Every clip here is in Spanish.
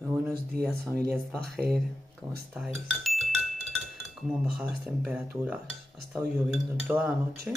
Muy buenos días, familias Bajer. ¿Cómo estáis? ¿Cómo han bajado las temperaturas? Ha estado lloviendo toda la noche.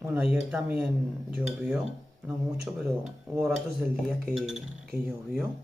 Bueno, ayer también llovió, no mucho, pero hubo ratos del día que, que llovió.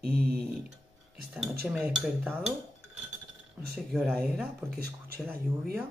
Y esta noche me he despertado, no sé qué hora era, porque escuché la lluvia.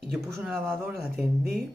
Y yo puse una lavadora, la tendí,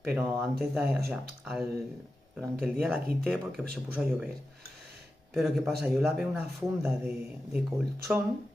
pero antes de, o sea, al, durante el día la quité porque se puso a llover. Pero ¿qué pasa? Yo lavé una funda de, colchón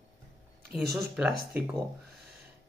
y eso es plástico.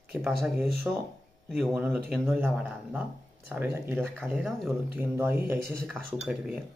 ¿Qué pasa? Que eso, digo, bueno, lo tiendo en la baranda, ¿sabes? Aquí en la escalera, digo, lo tiendo ahí y ahí se seca súper bien.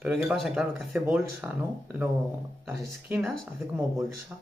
Pero ¿qué pasa? Claro, que hace bolsa, ¿no? Lo, las esquinas hace como bolsa.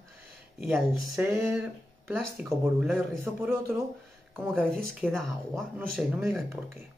Y al ser plástico por un lado y rizo por otro, como que a veces queda agua. No sé, no me digáis por qué.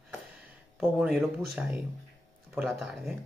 Pues bueno, yo lo puse ahí por la tarde.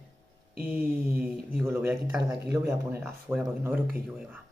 Y digo, lo voy a quitar de aquí lo voy a poner afuera porque no creo que llueva.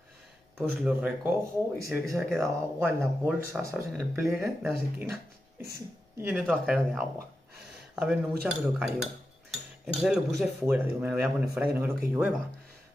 Pues lo recojo y se ve que se ha quedado agua en la bolsa, ¿sabes? En el pliegue de las esquinas. Y llené todas las caras de agua. A ver, no mucha, pero cayó. Entonces lo puse fuera. Digo, me lo voy a poner fuera que no creo que llueva.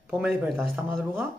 Pues me despertaba esta madrugada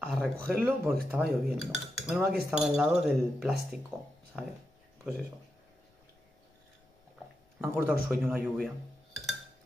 a recogerlo porque estaba lloviendo. Menos mal que estaba al lado del plástico, ¿sabes? Pues eso. Me ha cortado el sueño la lluvia.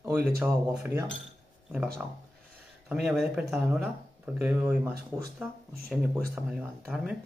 Hoy le he echado agua fría. Me he pasado. Familia, voy a despertar a Nora porque hoy voy más justa. No sé, me cuesta más levantarme.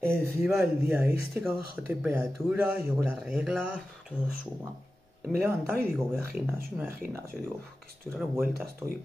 Encima el día este que ha bajado temperatura, yo las reglas, todo suma. Me he levantado y digo, voy al gimnasio, no voy al gimnasio. Digo, que estoy revuelta, estoy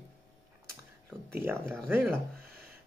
los días de la regla.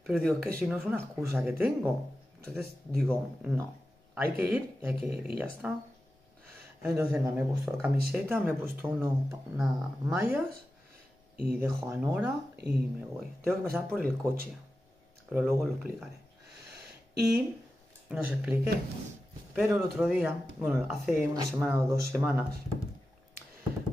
Pero digo, es que si no es una excusa que tengo. Entonces digo, no, hay que ir y hay que ir y ya está. Entonces nada, me he puesto la camiseta, me he puesto uno, unas mallas y dejo a Nora y me voy. Tengo que pasar por el coche, pero luego lo explicaré. Y no os expliqué, pero el otro día, bueno, hace una semana o dos semanas,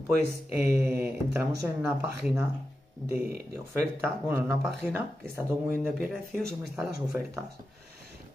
pues eh, entramos en una página de, de, oferta, bueno, en una página que está todo muy bien de precio y siempre están las ofertas.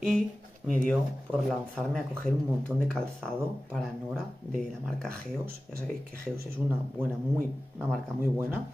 Y me dio por lanzarme a coger un montón de calzado para Nora de la marca Geos. Ya sabéis que Geos es una buena, muy, una marca muy buena.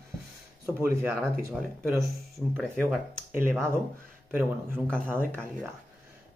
Esto es publicidad gratis, ¿vale? Pero es un precio elevado, pero bueno, es un calzado de calidad.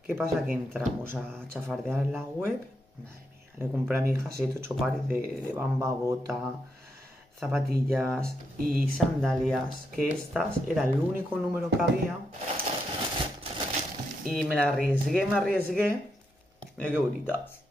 ¿Qué pasa? Que entramos a chafardear en la web. Madre mía, le compré a mi hija 7, 8 pares de, bamba, bota, zapatillas y sandalias. Que estas era el único número que había y me la arriesgué, me arriesgué. Mira qué bonitas.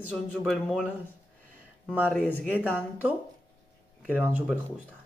Son súper monas. Me arriesgué tanto que le van súper justas.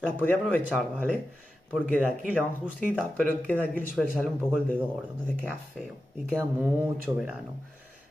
Las podía aprovechar, ¿vale? Porque de aquí le van justitas, pero es que de aquí le suele salir un poco el dedo gordo. Entonces queda feo. Y queda mucho verano.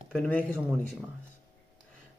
Pero no me digas que son buenísimas.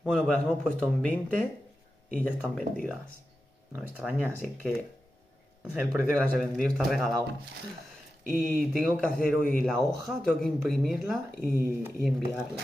Bueno, pues las hemos puesto en 20 y ya están vendidas. No me extraña, así que el precio que las he vendido está regalado y tengo que hacer hoy la hoja, tengo que imprimirla y, enviarla.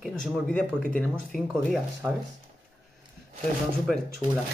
Que no se me olvide porque tenemos cinco días, ¿sabes? Pero son súper chulas.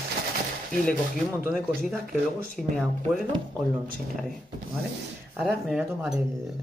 Y le cogí un montón de cositas que luego si me acuerdo os lo enseñaré, ¿vale? Ahora me voy a tomar el,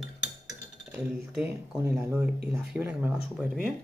el té con el aloe y la fibra que me va súper bien.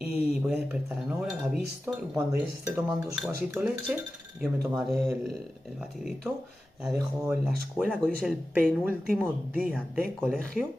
Y voy a despertar a Nora, la visto. Y cuando ya se esté tomando su vasito leche, yo me tomaré el, el batidito. La dejo en la escuela, que hoy es el penúltimo día de colegio.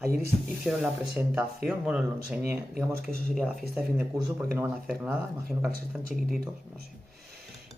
Ayer hicieron la presentación, bueno, lo enseñé. Digamos que eso sería la fiesta de fin de curso porque no van a hacer nada. Imagino que al ser tan chiquititos, no sé.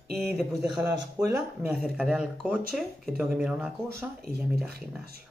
Y después de dejar la escuela, me acercaré al coche, que tengo que mirar una cosa, y ya me al gimnasio.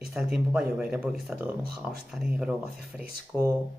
Está el tiempo para llover, ¿eh? porque está todo mojado, está negro, hace fresco.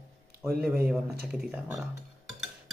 Hoy le voy a llevar una chaquetita ahora.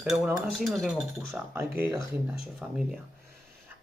Pero bueno, aún así no tengo excusa. Hay que ir al gimnasio, familia.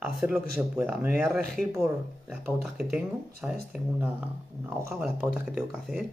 Hacer lo que se pueda. Me voy a regir por las pautas que tengo, ¿sabes? Tengo una, una hoja con las pautas que tengo que hacer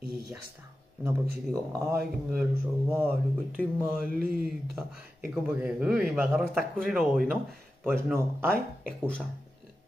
y ya está. No porque si digo, ay, que me duele los ovarios, que estoy malita. Es como que, uy, me agarro esta excusa y no voy, ¿no? Pues no, hay excusa.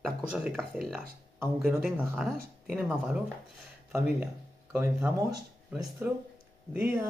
Las cosas hay que hacerlas. Aunque no tengas ganas, tienen más valor. Familia, comenzamos nuestro día.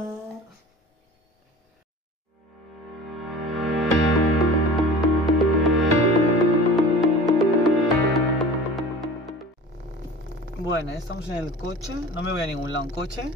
Bueno, estamos en el coche, no me voy a ningún lado en coche,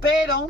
pero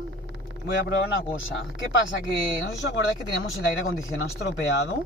voy a probar una cosa. ¿Qué pasa? Que no sé si os acordáis que teníamos el aire acondicionado estropeado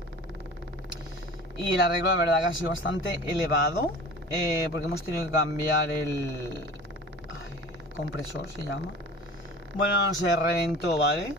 Y el arreglo, la verdad, que ha sido bastante elevado. eh, porque hemos tenido que cambiar el ay, compresor, se llama. Bueno, se reventó, ¿vale?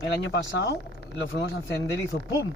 El año pasado lo fuimos a encender y hizo ¡pum!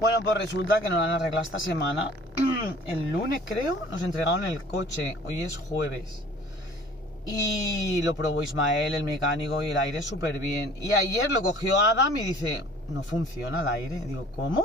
Bueno, pues resulta que nos lo han arreglado esta semana. el lunes, creo, nos entregaron el coche. Hoy es jueves. Y lo probó Ismael, el mecánico, y el aire súper bien. Y ayer lo cogió Adam y dice, no funciona el aire. Digo, ¿cómo?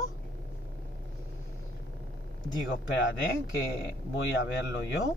Digo, espérate, que voy a verlo yo.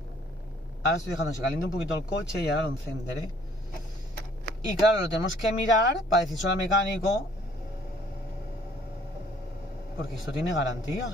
Ahora estoy dejando que se caliente un poquito el coche y ahora lo encenderé. Y claro, lo tenemos que mirar para decir al mecánico. Porque esto tiene garantía.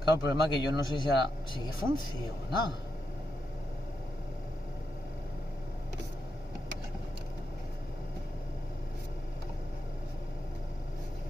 Claro, el problema es que yo no sé si ahora sí que funciona.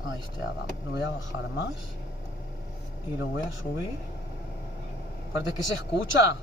Ahí está, va. lo voy a bajar más y lo voy a subir. Aparte es que se escucha.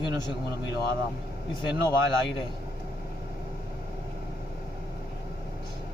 Yo no sé cómo lo miro Adam. Dice, no va el aire.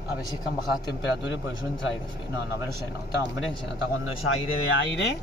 A ver si es que han bajado las temperaturas por eso entra aire frío. No, no, pero se nota, hombre. Se nota cuando es aire de aire.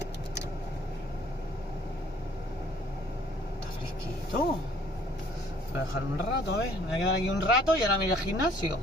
Está fresquito. Voy a dejar un rato, a ver. Me voy a quedar aquí un rato y ahora me iré al gimnasio.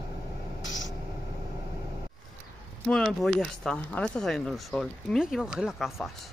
Bueno, pues ya está. Ahora está saliendo el sol. Y mira que iba a coger las gafas.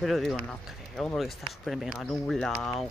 Pero digo, no creo, porque está súper mega nublado.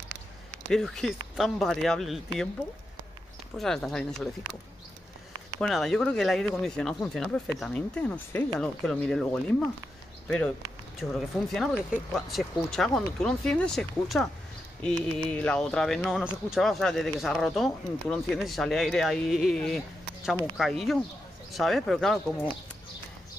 Pero es que es tan variable el tiempo. Pues ahora está saliendo solecito. Pues nada, yo creo que el aire acondicionado funciona perfectamente. No sé, ya lo, que lo mire luego Lisma. Pero yo creo que funciona porque es que se escucha, cuando tú lo enciendes se escucha. Y la otra vez no, no se escuchaba, o sea, desde que se ha roto, tú lo enciendes y sale aire ahí chamuscaillo, ¿sabes? Pero claro, como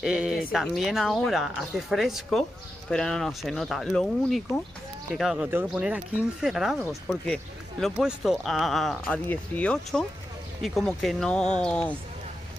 eh, también ahora hace fresco, pero no, no se nota. Lo único que, claro, que lo tengo que poner a 15 grados, porque lo he puesto a, a 18 y como que no,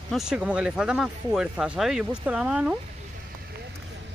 no sé, como que le falta más fuerza, ¿sabes? Yo he puesto la mano,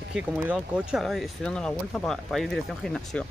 es que como he ido al coche, ahora estoy dando la vuelta para ir dirección gimnasio.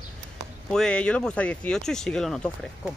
Pues yo lo he puesto a 18 y sí que lo noto fresco.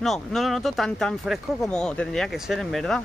No, no lo noto tan tan fresco como tendría que ser en verdad.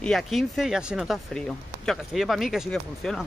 Y a 15 ya se nota frío. Yo que sé, yo para mí que sí que funciona.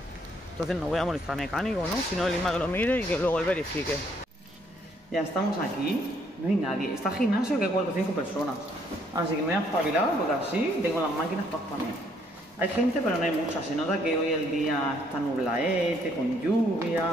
Entonces no voy a molestar al mecánico, ¿no? Sino el mismo que lo mire y que luego él verifique. Ya estamos aquí, no hay nadie. Está gimnasio que hay 4 o 5 personas. Así que me voy a espabilar porque así tengo las máquinas para exponer. Hay gente, pero no hay mucha. Se nota que hoy el día está nublaete, con lluvia.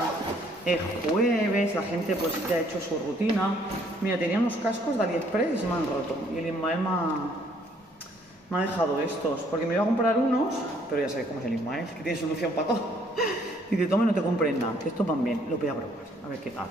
Es jueves, la gente pues ya ha hecho su rutina. Mira, tenía unos cascos de AliExpress y se me han roto. Y el Ismael me ha, dejado estos. Porque me iba a comprar unos, pero ya sabéis cómo es el Ismael, que tiene solución para todo. Dice, tome, no te compres nada, que estos van. Lo voy a probar, a ver qué tal.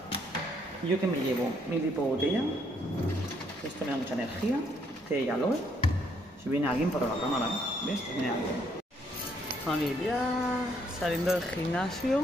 ¿Y yo que me llevo? Mi tipo botella. Esto me da mucha energía. Té y aloe. Si viene alguien para la cámara. ¿ves? Viene alguien. Familia, saliendo del gimnasio.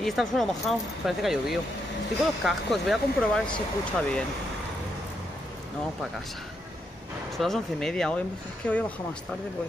Y está el suelo mojado, parece que ha llovido. Estoy con los cascos, voy a comprobar si escucha bien. No, vamos para casa. Son las once y media hoy. Es que hoy he bajado más tarde, pues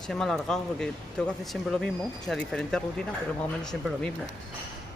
se me ha alargado porque tengo que hacer siempre lo mismo. O sea, diferentes rutinas, pero más o menos siempre lo mismo.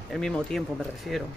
El mismo tiempo, me refiero.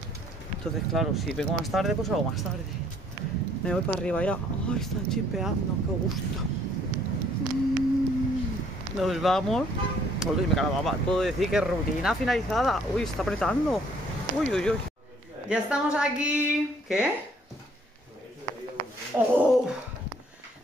Entonces, claro, si vengo más tarde, pues hago más tarde. Me voy para arriba ya. Ay, está chipeando, qué gusto. Mm, Nos vamos. Uy, me calababa. Puedo decir que rutina finalizada. Uy, está apretando. Uy, uy, uy. Ya estamos aquí. ¿Qué? ¡Oh!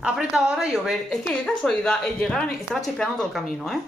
Ha apretado ahora a llover. Es que qué casualidad. El llegar a mi... Estaba chispeando todo el camino, ¿eh?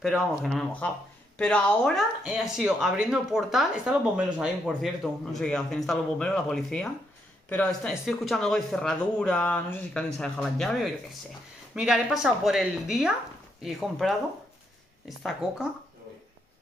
Pero vamos, que no me he mojado. Pero ahora ha sido abriendo el portal. Están los bomberos ahí, por cierto. No sé qué hacen. Están los bomberos, la policía. Pero está- estoy escuchando algo de cerradura. No sé si alguien se ha dejado las llaves o yo qué sé. Mira, he pasado por el día y he comprado esta coca.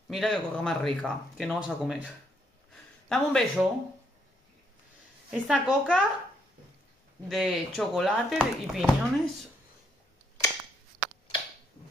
Mira qué coca más rica. Que no vas a comer. Dame un beso. Esta coca de chocolate y piñones.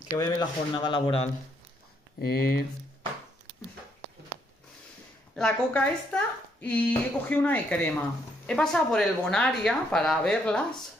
Que voy a ver la jornada laboral. Eh, La coca esta y he cogido una de crema. He pasado por el Bonaria para verlas.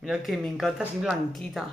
Mira que me encanta así blanquita.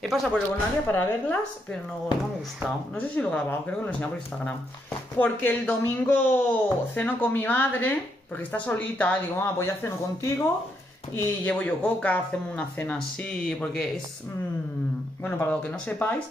He pasado por el Bonaria para verlas, pero no, me ha gustado. No sé si lo he grabado, creo que lo he enseñado por Instagram. Porque el domingo ceno con mi madre, porque está solita. Digo, mamá, pues ya ceno contigo. Y llevo yo coca, hacemos una cena así, porque es... mm, bueno, para lo que no sepáis,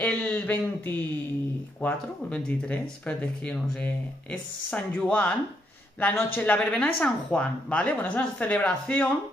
el 24 o el 23, espérate, es que yo no sé, es San Juan, la noche, la verbena de San Juan, ¿vale? Bueno, es una celebración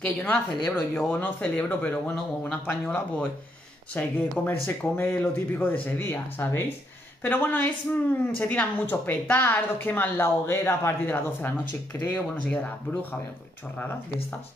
que yo no la celebro, yo no celebro, pero bueno, como buena española, pues si hay que comer, se come lo típico de ese día, ¿sabéis? Pero bueno, es mm, se tiran muchos petardos, queman la hoguera a partir de las 12 de la noche, creo, bueno, se queda la bruja, bueno, pues chorradas de estas.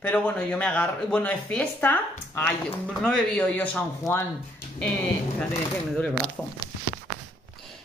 Pero bueno, yo me agarro, bueno, es fiesta, ay, no he bebido yo San Juan, eh, que me duele el brazo.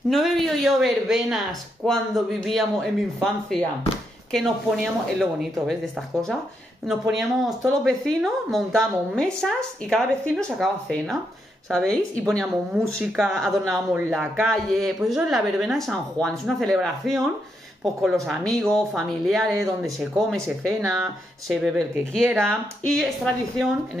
No he bebido yo verbenas cuando vivíamos en mi infancia, que nos poníamos, es lo bonito, ¿ves? De estas cosas. Nos poníamos todos los vecinos, montamos mesas y cada vecino sacaba cena, ¿sabéis? Y poníamos música, adornábamos la calle. Pues eso es la verbena de San Juan, es una celebración, pues con los amigos, familiares, donde se come, se cena, se bebe el que quiera. Y es tradición en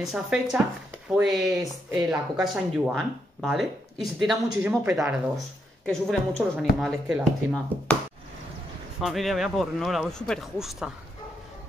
esa fecha, pues eh, la coca San Juan, ¿vale? Y se tiran muchísimos petardos que sufren mucho los animales, qué lástima. Familia, voy a por Nora, voy súper justa.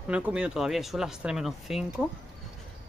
No he comido todavía, son las 3 menos 5.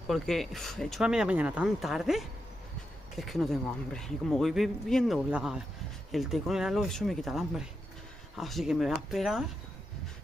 Porque he hecho la media mañana tan tarde que es que no tengo hambre. Y como voy bebiendo la- el té con el aloe, eso me quita el hambre. Así que me voy a esperar.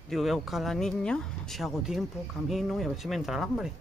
Digo, voy a buscar a la niña, si hago tiempo, camino y a ver si me entra el hambre.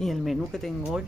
Y el menú que tengo hoy.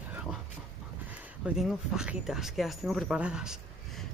Hoy tengo fajitas que las tengo preparadas.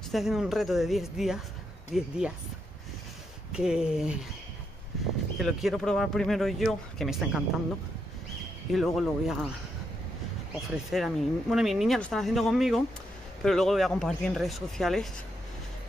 Estoy haciendo un reto de 10 días. 10 días. Que, que lo quiero probar primero yo, que me está encantando. Y luego lo voy a ofrecer a mi... Bueno, mis niñas lo están haciendo conmigo, pero luego lo voy a compartir en redes sociales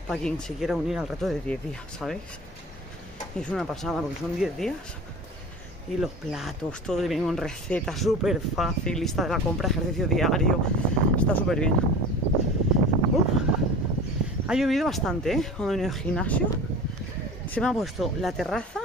para quien se quiera unir al reto de 10 días, ¿sabéis? Y es una pasada porque son 10 días y los platos, todo viene con receta súper fácil, lista de la compra, ejercicio diario, está súper bien. Ha llovido bastante, ¿eh? Cuando he venido al gimnasio. Se me ha puesto la terraza.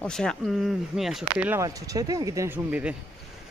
O sea, mm, mira, si os queréis chuchete, aquí tenéis un vídeo.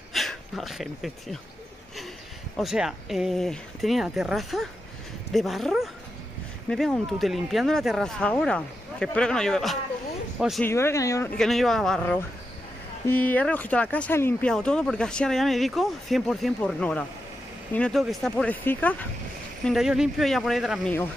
La gente, tío. O sea, eh, tenía la terraza de barro. Me he pegado un tute limpiando la terraza ahora. Que espero que no llueva. O si llueve, que no, que no llueva barro. Y he recogido la casa, he limpiado todo porque así ahora ya me dedico 100% por Nora. Y no tengo que estar pobrecita mientras yo limpio ella por ahí detrás mío.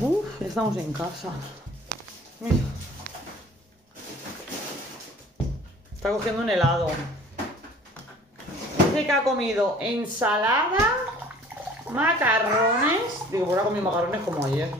Uf, ya estamos en casa. Está cogiendo un helado. Dice que ha comido ensalada, macarrones. Digo, pues ha comido macarrones como ayer.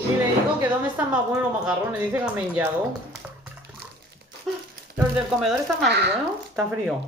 Y le digo que dónde están más buenos los macarrones. Dice que han menjado. Los del comedor están más buenos. Está frío.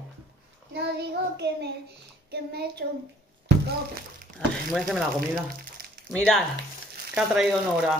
No digo que me, que me he hecho un. Ay, voy a hacerme la comida. Mirad, que ha traído Nora.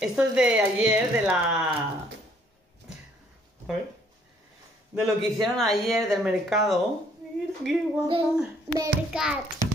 Esto es de ayer, de la. A ver. De lo que hicieron ayer del mercado. Mira qué guapa. del mercado.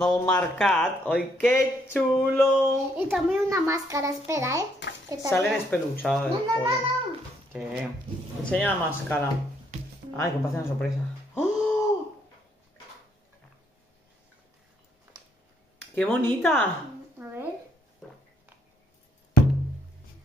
Del mercat. ¡Ay, qué chulo! Y también una máscara, espera, ¿eh? Que Sale también- despeluchado. No, el no, pobre. no, no. ¿Qué? Enseña la máscara. Ay, que parece una sorpresa. ¡Oh! ¡Qué bonita! A ver.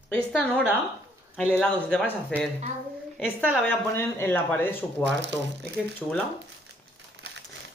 Esta Nora, el helado, si te vas a hacer. A ver. Esta la voy a poner en la pared de su cuarto. Es que es chula.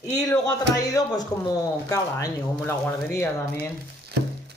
Y luego ha traído, pues como cada año, como la guardería también.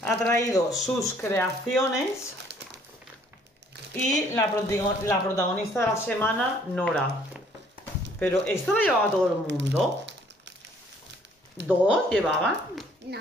Ha traído sus creaciones. Y la, protagonista de la semana, Nora. Pero esto lo llevaba todo el mundo. ¿Dos llevaban? No.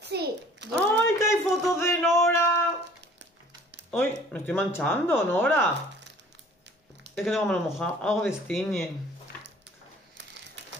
Sí. ¡Ay, que hay fotos de Nora! ¡Ay, me estoy manchando, Nora! Es que tengo mano mojada. Algo de stiñe.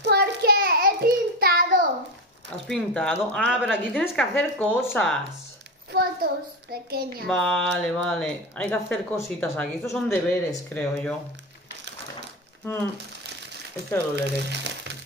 Porque he pintado ¿Has pintado? Ah, pero aquí tienes que hacer cosas. fotos pequeñas. Vale, vale. Hay que hacer cositas aquí. Estos son deberes, creo yo. Mm, Este lo leeré.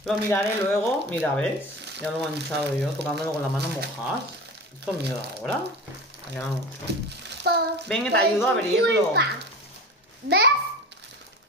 Lo miraré luego. Mira, ¿ves? Ya lo he manchado yo, tocándolo con las manos mojadas. ¿Esto es mío de ahora? Ah, no Venga, te ayudo a abrirlo. culpa. ¿Ves?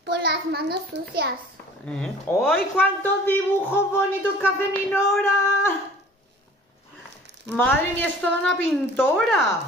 Por las manos sucias. ¿Eh? ¡Ay, cuántos dibujos bonitos que hace mi Nora! ¡Madre mía, es toda una pintora!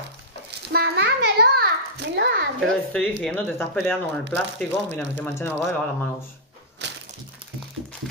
Mamá, me lo ¿Me lo Pero abres? estoy diciendo, te estás peleando con el plástico. Mira, me estoy manchando, me acabo de las manos.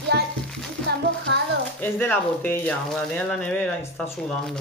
Ya está mojado. Es de la botella, o la tenía en la nevera y está sudando.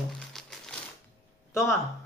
Toma.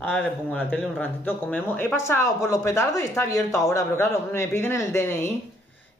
Ahora le pongo la tele un ratito, comemos. He pasado por los petardos y está abierto ahora, pero claro, me piden el DNI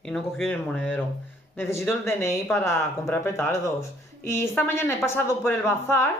y no he cogido ni el monedero. Necesito el DNI para comprar petardos. Y esta mañana he pasado por el bazar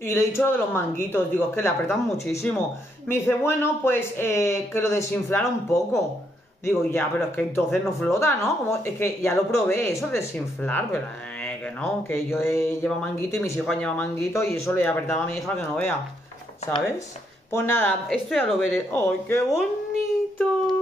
y le he dicho lo de los manguitos. Digo, es que le apretan muchísimo. Me dice, bueno, pues eh, que lo desinflara un poco. Digo, ya, pero es que entonces no flota, ¿no? Es que ya lo probé, eso es desinflar, pero eh, que no, que yo he manguito y mis hijos han llevado manguito y eso le apretaba a mi hija que no vea, ¿sabes? Pues nada, esto ya lo veré. ¡Ay, qué bonito!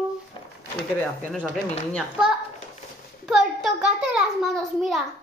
¿Qué creaciones hace mi niña? Por, por tocarte las manos, mira.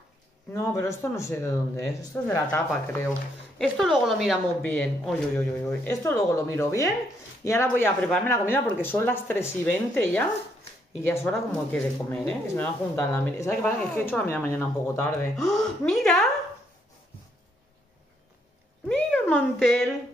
No, pero esto no sé de dónde es. Esto es de la tapa, creo. Esto luego lo miramos bien. Uy, uy, uy, uy, uy. Esto luego lo miro bien. Y ahora voy a prepararme la comida porque son las 3 y 20 ya. Y ya es hora como que de comer, ¿eh? Que se me va a juntar la. ¿Sabes qué pasa? Que es que he hecho la media mañana un poco tarde. ¡Ah! ¡Mira! ¡Mira el mantel!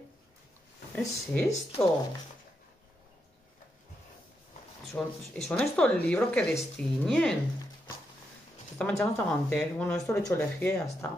¿Qué es esto? Son, y son estos libros que destiñen. Se está manchando hasta mantel. Bueno, esto lo he hecho elegir y ya está.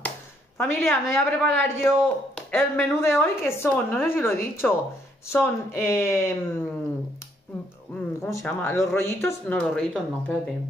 Familia, me voy a preparar yo el menú de hoy que son, no sé si lo he dicho, son, mm, ¿cómo se llama? Los rollitos, no, los rollitos no, espérate.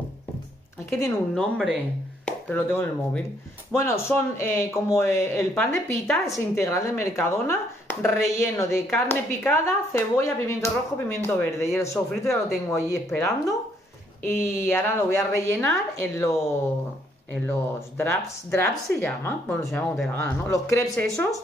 Es que tiene un nombre, pero lo tengo en el móvil. Bueno, son eh, como eh, el pan de pita, ese integral de Mercadona, relleno de carne picada, cebolla, pimiento rojo, pimiento verde. Y el sofrito ya lo tengo allí esperando. Y ahora lo voy a rellenar en los, en los draps. ¿Draps se llama? Bueno, se llama como te la gana, ¿no? Los crepes esos.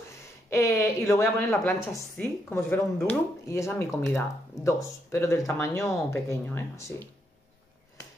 eh, y lo voy a poner en la plancha así, como si fuera un duro. Y esa es mi comida. Dos, pero del tamaño pequeño, ¿eh? Así.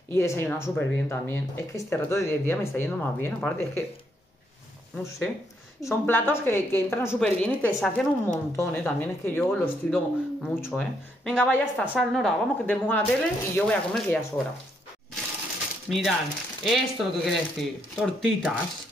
Y he desayunado súper bien también. Es que este reto de 10 días me está yendo más bien. Aparte, es que. No sé. Son platos que, que entran súper bien y te sacian un montón, ¿eh? También es que yo los tiro mucho, ¿eh? Venga, vaya hasta sal, Nora. Vamos que te pongo la tele y yo voy a comer que ya es hora. Mirad, esto es lo que quería decir. Tortitas.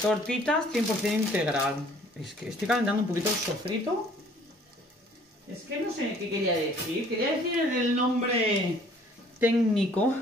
Tortitas 100% integral. Es que estoy calentando un poquito el sofrito. Es que no sé qué quería decir. Quería decir el nombre técnico.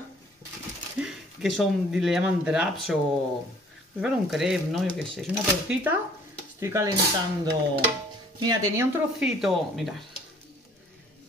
Que son, le llaman draps o... Pues un crepe, ¿no? Yo qué sé. Es una tortita. Estoy calentando... Mira, tenía un trocito... Mirad.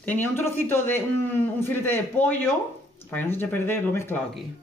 Tenía un trocito de... Un, un filete de pollo. Para que no se eche a perder, lo he mezclado aquí.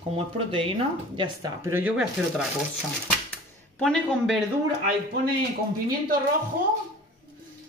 Como es proteína, ya está. Pero yo voy a hacer otra cosa. Pone con verdura, ahí pone con pimiento rojo.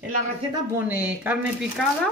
En la receta pone carne picada,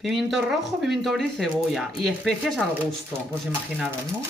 pimiento rojo, pimiento verde y cebolla. Y especias al gusto, pues imaginaros, ¿no?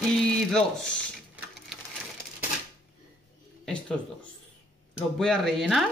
Y dos. Estos dos. Los voy a rellenar.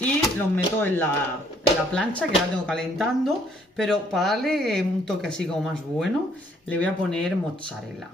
Y los meto en la, plancha, que la tengo calentando. Pero para darle un toque así como más bueno, le voy a poner mozzarella.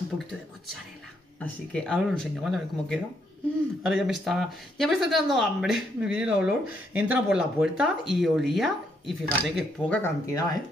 Un poquito de mozzarella. Así que ahora lo enseño. A ver cómo queda. Mm, Ahora ya me está, ya me está dando hambre. Me viene el olor. Entra por la puerta y olía. Y fíjate que es poca cantidad, ¿eh?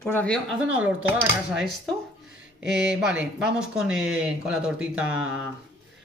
Pues hacía- hace un olor toda la casa esto. Eh, vale, vamos con, eh, con la tortita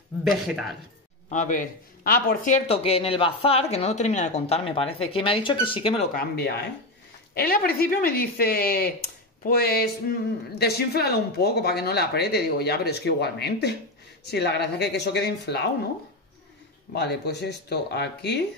vegetal. A ver. Ah, por cierto, que en el bazar, que no lo termina de contar, me parece, que me ha dicho que sí que me lo cambia, ¿eh? Él al principio me dice, pues, mm, desinflalo un poco para que no le apriete. Digo, ya, pero es que igualmente. Si la gracia es que eso quede inflado, ¿no? Vale, pues esto aquí.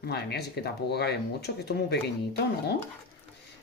Madre mía, sí que tampoco cabe mucho, que esto es muy pequeñito, ¿no?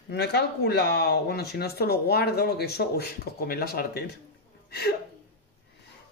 No he calculado. Bueno, si no, esto lo guardo, lo que eso. Uy, pues comer la sartén.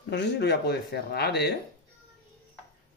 No sé si lo voy a poder cerrar, ¿eh?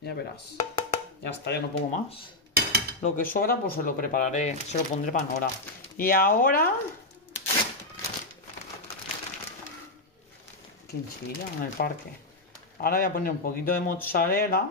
Ya verás. Ya está, ya no pongo más. Lo que sobra, pues se lo prepararé. Se lo pondré para Nora. Y ahora. Quinchilla en el parque. Ahora voy a poner un poquito de mozzarella.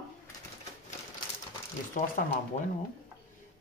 Y esto va a estar más bueno.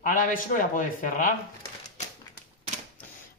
Ahora a ver si lo voy a poder cerrar.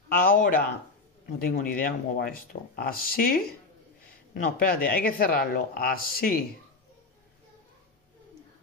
Ahora, no tengo ni idea cómo va esto. Así. No, espérate, hay que cerrarlo. Así.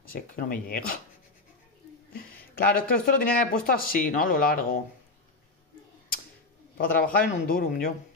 Si es que no me llega. Claro, es que esto lo tenía que haber puesto así, ¿no? A lo largo. Para trabajar en un durum yo.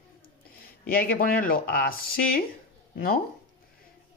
Y hay que ponerlo así, ¿no?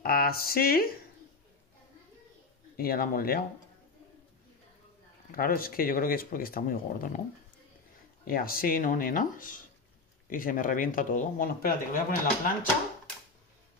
Así. Y ya la hemos liado. Claro, es que yo creo que es porque está muy gordo, ¿no? Y así, ¿no, nenas? Y se me revienta todo. Bueno, espérate, que voy a poner la plancha.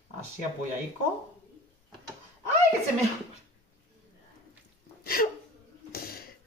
Así apoyaico. ¡Ay, que se me...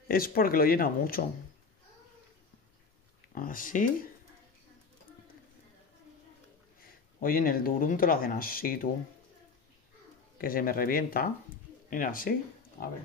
Es porque lo llena mucho. Así. Oye, en el durum te lo hacen así, tú. Que se me revienta. Mira, así. A ver.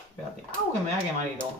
Espérate. ¡Au, que me voy a quemar y todo!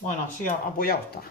Bueno, así apoyado está.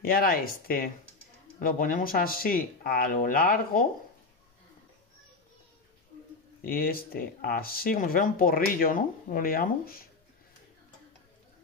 Y ahora este. Lo ponemos así a lo largo. Y este así, como si fuera un porrillo, ¿no? Lo liamos.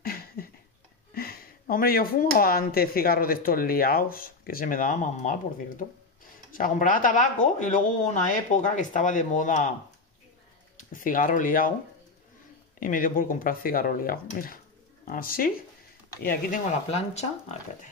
Hombre, yo fumaba antes cigarros de estos liados, que se me daba más mal, por cierto. O sea, compraba tabaco y luego hubo una época que estaba de moda cigarro liado. Y me dio por comprar cigarro liado. Mira, así. Y aquí tengo la plancha. A ver, espérate.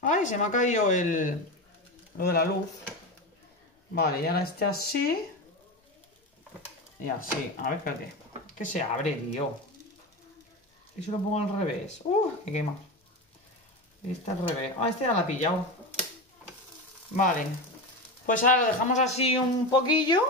Ay, se me ha caído el... lo de la luz. Vale, y ahora este así. Y así. A ver, espérate. Que se abre, tío. Y si lo pongo al revés. ¡Uh! Me quema. Este al revés. Ah, este ya la ha pillado. Vale. Pues ahora lo dejamos así un poquillo.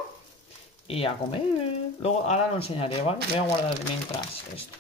Y a comer. Luego, ahora lo enseñaré, ¿vale? Voy a guardar mientras esto.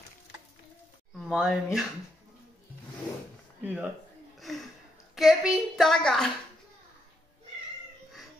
Madre mía. Mira. ¡Qué pintaca!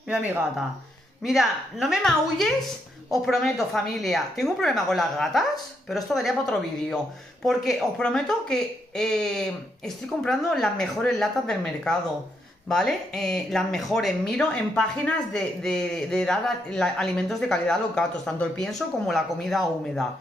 Mira mi gata. Mira, no me maulles. Os prometo, familia, tengo un problema con las gatas, pero esto daría para otro vídeo. Porque os prometo que eh, estoy comprando las mejores latas del mercado. ¿Vale? Eh, las mejores. Miro en páginas de, dar alimentos de calidad a los gatos, tanto el pienso como la comida húmeda.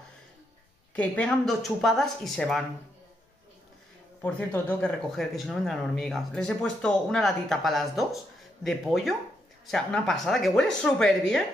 Que pegan dos chupadas y se van. Por cierto, tengo que recoger, que si no vendrán hormigas. Les he puesto una latita para las dos de pollo. O sea, una pasada, que huele súper bien.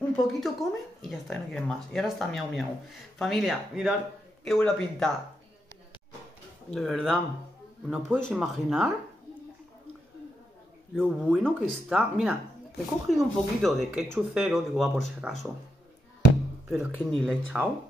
Un poquito come y ya está, no quieren más. Y ahora está miau miau. Familia, mirad qué huele a pintar. De verdad, ¿no puedes imaginar lo bueno que está. Mira, he cogido un poquito de ketchup cero, digo, va por si acaso. Pero es que ni le he echado.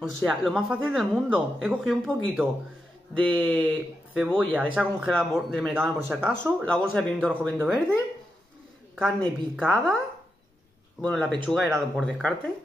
O sea, lo más fácil del mundo. He cogido un poquito de cebolla, esa congelada del mercado por si acaso, la bolsa de pimiento rojo, pimiento verde, carne picada, bueno, la pechuga era por descarte,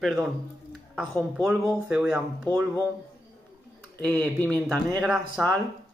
perdón, ajo en polvo, cebolla en polvo, eh, pimienta negra, sal,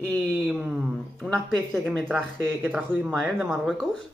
y mm, una especie que me traje, que trajo Ismael de Marruecos,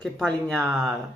que es para alinear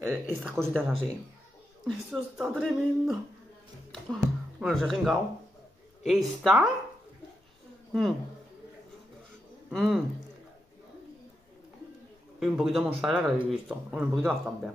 eh, estas cositas así. Esto está tremendo. Bueno, se ha jingado. ¿Está? Mmm. Mmm. Y un poquito de mozzarella que habéis visto. Bueno, un poquito bastante.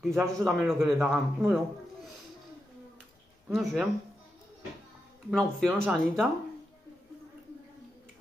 Quizás eso también es lo que le da. Bueno. No sé. Una opción sanita.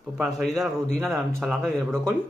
Pues para salir de la rutina de la ensalada y del brócoli.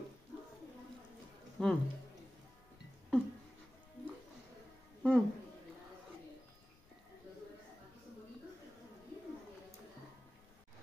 Mm. Mm. mm.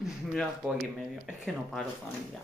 Mira todo aquí en medio. Es que no paro, familia.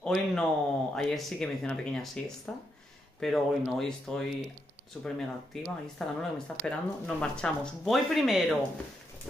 Hoy no. Ayer sí que me hice una pequeña siesta. Pero hoy no. Hoy estoy súper mega activa. Ahí está la nora que me está esperando. Nos marchamos. Voy primero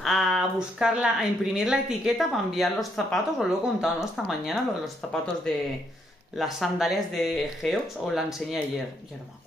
a buscarla, a imprimir la etiqueta para enviar los zapatos, os lo he contado, ¿no? Esta mañana, lo de los zapatos de las sandalias de Geox, os la enseñé ayer, ya no me acuerdo.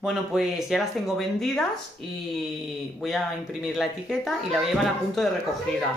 Bueno, pues ya las tengo vendidas y voy a imprimir la etiqueta y la voy a llevar a punto de recogida.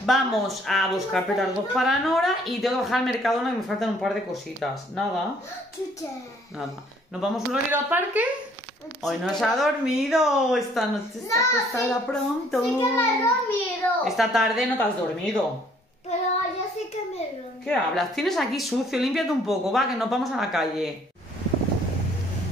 Vamos a buscar petardos para Nora y tengo que bajar al Mercadona y me faltan un par de cositas. Nada. Nada. ¿Nos vamos un ratito al parque? Hoy no se ha dormido. Esta noche está acostada pronto. Sí que me he dormido. Esta tarde no te has dormido. Pero yo sí que me he dormido. ¿Qué hablas? Tienes aquí sucio. Límpiate un poco. Va, que nos vamos a la calle.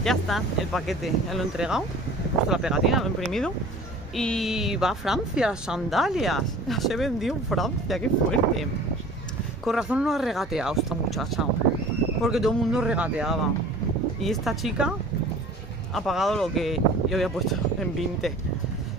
Ya está el paquete. Ya lo he entregado. Esto la pegatina, lo he imprimido. Y va a Francia, sandalias. Ya se vendió en Francia. Qué fuerte. Con razón no ha regateado esta muchacha. Porque todo el mundo regateaba. Y esta chica ha pagado lo que yo había puesto en 20.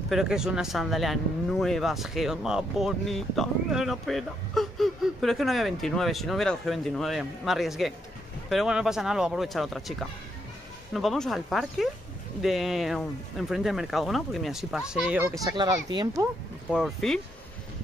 Pero que es una sandalia nuevas, geos, más bonita. Me da una pena. Pero es que no había 29, si no hubiera cogido 29. Me arriesgué. Pero bueno, no pasa nada, lo va a aprovechar otra chica. nos vamos al parque de enfrente del Mercadona, porque mira, así paseo, que se aclara el tiempo, por fin.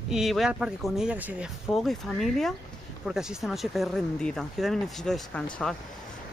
Y voy al parque con ella, que se desfogue familia, porque así esta noche cae rendida. Yo también necesito descansar.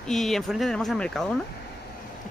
Y enfrente tenemos el Mercadona,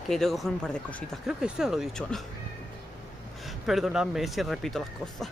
que tengo que coger un par de cositas. Creo que esto ya lo he dicho, ¿no? Perdonadme si repito las cosas.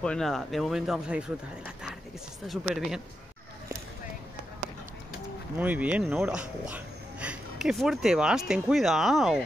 Pues nada, de momento vamos a disfrutar de la tarde, que se está súper bien. Muy bien, Nora. Qué fuerte vas, ten cuidado.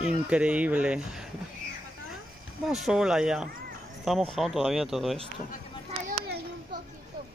Increíble. Va sola ya. Está mojado todavía todo esto.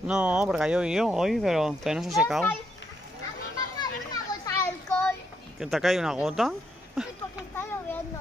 No, porque ha llovido hoy, pero todavía no se ha secado. A mí me ha caído una gota de alcohol. ¿Que te ha caído una gota? Sí, porque está lloviendo.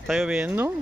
¿Está lloviendo?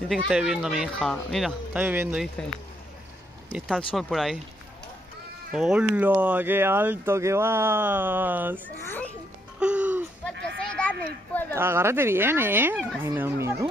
Dice que está lloviendo mi hija. Mira, está lloviendo, dice. Y está el sol por ahí. ¡Hola! ¡Qué alto que vas! Porque soy grande y puedo. Agárrate bien, ¿eh? Ay, me da miedo.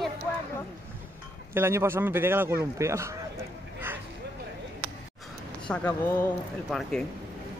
El año pasado me pedía que la columpiara. Se acabó el parque.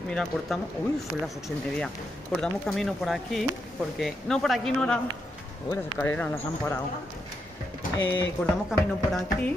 Mira, cortamos. Uy, son ocho y media. Cortamos camino por aquí, porque. No, por aquí no era. Uy, las escaleras las han parado. Eh, cortamos camino por aquí,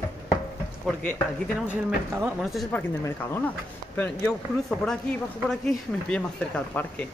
porque aquí tenemos el Mercadona. Bueno, este es el parking del Mercadona. Pero yo cruzo por aquí, bajo por aquí, me pilla más cerca al parque.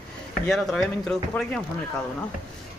Y ahora otra vez me introduzco por aquí vamos al Mercadona.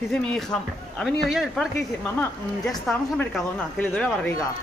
Dice mi hija, ha venido ya del parque y dice, mamá, mm, ya está, vamos al Mercadona, que le doy la barriga.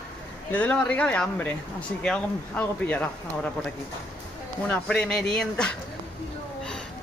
Le doy la barriga de hambre, así que algo, algo pillará ahora por aquí. Una premerienda.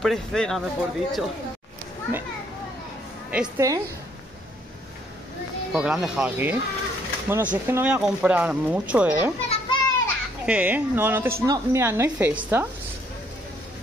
Precena, mejor dicho. Este. Porque lo han dejado aquí. Bueno, si es que no voy a comprar mucho, ¿eh? ¿Qué? No, no te. No, mira, ¿no hay cestas?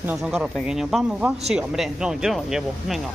No, son carros pequeños. Vamos, va. Sí, hombre, no, yo no lo llevo. Venga.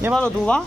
Llévalo tú, va.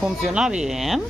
Funciona bien.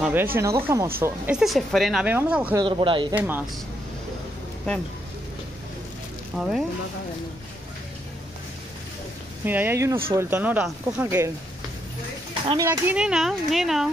A ver si no cogemos. Este se frena. Ven, vamos a coger otro por ahí. ¿Qué más? Ven. A ver. Mira, ahí hay uno suelto, Nora. Coja aquel. Ah, mira aquí, nena, nena.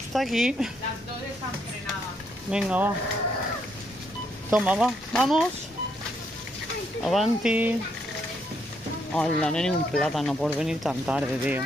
Está aquí. Venga, va. Toma, va. Vamos. Avanti. Hola, no hay ningún plátano por venir tan tarde, tío.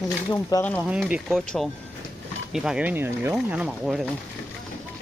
Necesito un plátano un bizcocho. ¿Y para qué he venido yo? Ya no me acuerdo.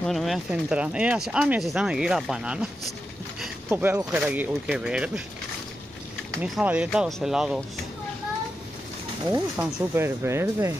Bueno, me voy a centrar. Eh, ah, mira, si están aquí las bananas. Pues voy a coger aquí. Uy, qué verde. Mi hija va directa a los helados. Uh, están súper verdes.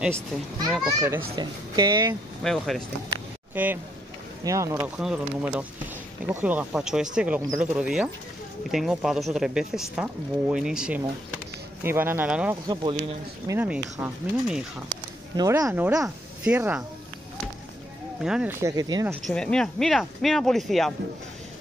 Este, voy a coger este. ¿Qué? Voy a coger este. ¿Qué? Mira, Nora, cogiendo los números. He cogido el gazpacho este, que lo compré el otro día. Y tengo para dos o tres veces. Está buenísimo. Y banana, la Nora coge polines. Mira a mi hija, mira a mi hija. Nora, Nora, cierra. Mira la energía que tiene las ocho y media. Mira, mira, mira la policía.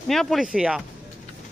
Mira la policía.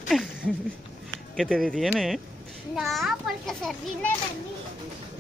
que te detiene, ¿eh? No, porque se rinde de mí.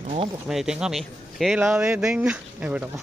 No, pues que me detenga a mí. Que la detenga. Es broma.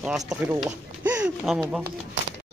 Basta, firula. Vamos, vamos.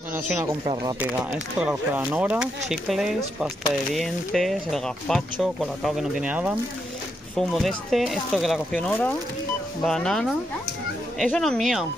Bueno, sido una compra rápida. Esto lo coge la Nora, chicles, pasta de dientes, el gazpacho, colacao que no tiene Adam, zumo de este, esto que la cogió Nora, banana. Eso no es mío.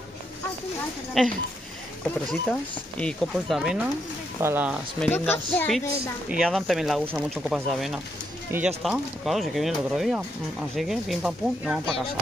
Copresitas y copos de avena para las meriendas fits. Y Adam también la usa mucho copas de avena. Y ya está. Claro, sí que viene el otro día. Mm, Así que, pim pam pum, nos vamos para casa.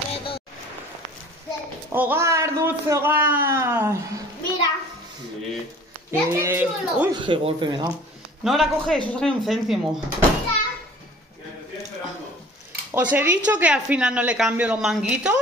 Hogar, dulce hogar. Mira, Sí. Mira qué Eh, chulo. Uy, qué golpe me da. No la coge, eso sale un céntimo. mira. Os he dicho que al final no le cambio los manguitos.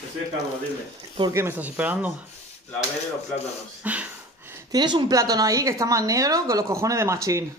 Te estoy esperando, dime. ¿Por qué me estás esperando? La avena y los plátanos. Tienes un plátano ahí que está más negro que los cojones de machín.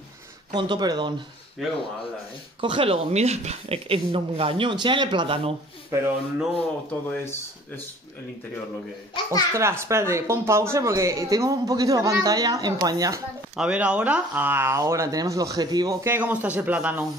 Con todo perdón. Mira cómo habla, ¿eh? Cógelo, mira, es no me engaño, enséñale el plátano. Pero no todo es, es el interior lo que... Ostras, espérate, pon pausa porque tengo un poquito la pantalla empañada. A ver ahora, ahora tenemos el objetivo. ¿Qué? ¿Cómo está ese plátano?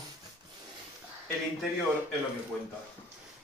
El interior es lo que cuenta.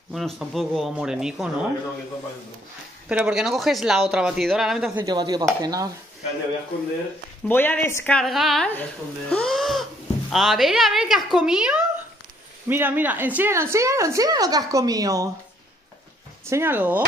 Bueno, está un poco morenico, ¿no? No, no, que para. Pero ¿por qué no coges la otra batidora? Ahora me te haces yo batido para cenar. Voy a esconder... Voy a descargar. Voy a esconder... A ver, a ver, ¿qué has comido? Mira, mira, enséñalo, enséñalo, enséñalo lo que has comido. Enséñalo.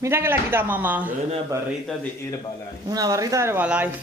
Mira que la ha quitado mamá. Una barrita de Herbalife. Una barrita de Herbalife.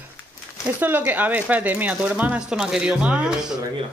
Esto es lo que... A ver, espérate, mira, tu hermana esto no ha querido más. esto, tranquila.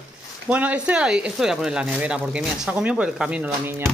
Bueno, esto, esto voy a poner en la nevera porque mira, se ha comido por el camino la niña.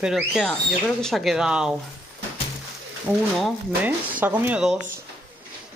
Pero es que ah, yo creo que se ha quedado uno, ¿ves? Se ha comido dos.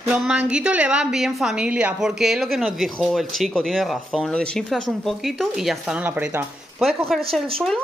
Los manguitos le van bien familia, porque es lo que nos dijo el chico, tiene razón. Lo desinflas un poquito y ya está, no la aprieta. ¿Puedes cogerse el suelo?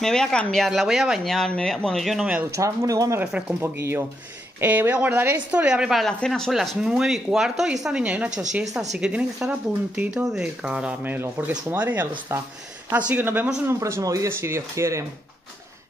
Me voy a cambiar, la voy a bañar. me voy a- Bueno, yo no me voy a duchar, bueno, igual me refresco un poquillo. Eh, voy a guardar esto, le voy a preparar la cena, son las nueve y cuarto y esta niña ya no ha hecho siesta, así que tiene que estar a puntito de caramelo, porque su madre ya lo está. Así que nos vemos en un próximo vídeo si Dios quiere.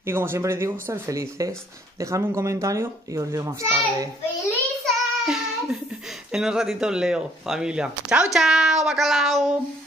Y como siempre digo, ser felices. Dejadme un comentario y os leo más tarde. ¡Felices! En un ratito os leo, familia. ¡Chao, chao, bacalao!